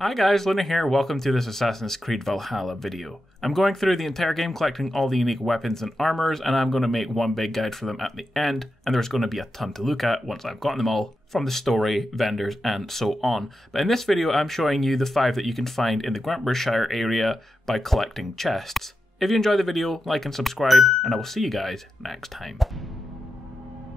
Hi guys, Lunar here, welcome to this Assassin's Creed Valhalla video. I'm going through the entire game collecting all the unique weapons and armors and I'm going to make one big guide for them at the end and there's going to be a ton to look at once I've gotten them all from the story, vendors and so on. But in this video I'm showing you the 5 that you can find in the Grantebridge area by collecting chests. If you enjoy the video, like and subscribe and I will see you guys next time.